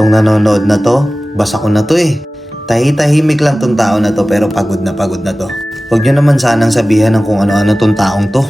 Tong nanonood na to, basa ko na to eh. Tahi-tahimik lang tong tao na to pero pagod na pagod na to. Huwag nyo naman sanang sabihan ng kung ano-ano tong taong to.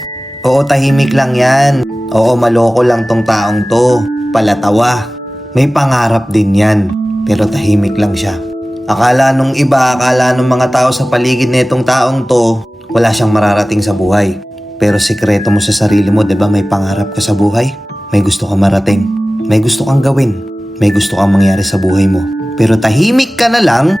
Oo, tahimik lang yan. Oo, maloko lang tong taong to. Palatawa. May pangarap din yan. Pero tahimik lang siya. Akala nung iba, akala nung mga tao sa paligid na itong taong to, wala siyang mararating sa buhay. Pero sikreto mo sa sarili mo, 'di ba? May pangarap ka sa buhay. May gusto kang marating. May gusto kang gawin. May gusto kang mangyari sa buhay mo. Pero tahimik ka na lang.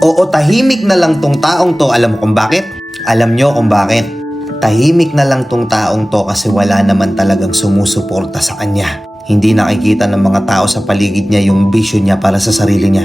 Oo, tahimik na lang tong taong to. Alam mo kung bakit? Alam nyo kung bakit. Tahimik na lang tong taong to kasi wala naman talagang sumusuporta sa kanya. Hindi nakikita ng mga tao sa paligid niya yung vision niya para sa sarili niya.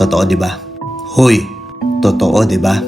Totoo, di ba? Hoy, totoo, di ba?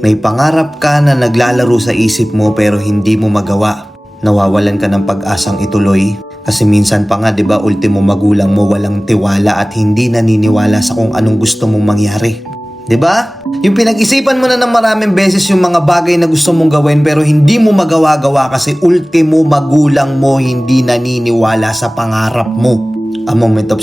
May pangarap ka na naglalaro sa isip mo pero hindi mo magawa. Nawawalan ka ng pag-asang ituloy. Kasi minsan pa nga, di ba, ultimo magulang mo walang tiwala at hindi naniniwala sa kung anong gusto mong mangyari. Di ba? Yung pinag-isipan mo na ng maraming beses yung mga bagay na gusto mong gawin pero hindi mo magawa-gawa kasi ultimo magulang mo hindi naniniwala sa pangarap mo. A moment of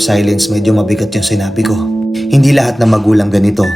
silence, medyo mabigat yung sinabi ko. Hindi lahat ng magulang ganito.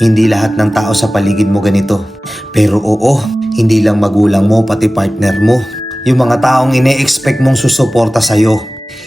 Hindi lahat ng tao sa paligid mo ganito. Pero oo, hindi lang magulang mo, pati partner mo. Yung mga taong ine-expect mong susuporta sa'yo.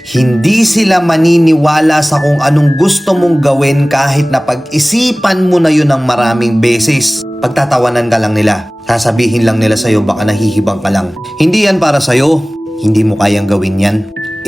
Hindi sila maniniwala sa kung anong gusto mong gawin kahit na pag-isipan mo na yun ng maraming beses. Pagtatawanan ka lang nila. Sasabihin lang nila sa'yo baka nahihibang ka lang. Hindi yan para sa'yo. Hindi mo kayang gawin yan.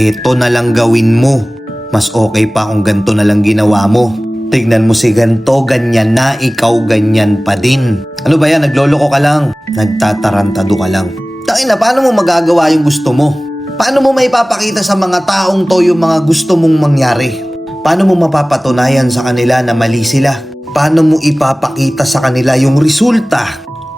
Ito na lang gawin mo. Mas okay pa kung ganito na lang ginawa mo. Tignan mo si ganto, ganyan na, ikaw ganyan pa din. Ano ba yan, nagloloko ka lang. Nagtatarantado ka lang. Takin na, paano mo magagawa yung gusto mo? Paano mo maipapakita sa mga taong to yung mga gusto mong mangyari? Paano mo mapapatunayan sa kanila na mali sila? Paano mo ipapakita sa kanila yung resulta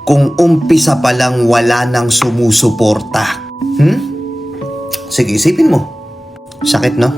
kung umpisa pa lang wala nang sumusuporta? Hmm? Sige, isipin mo. Sakit, no?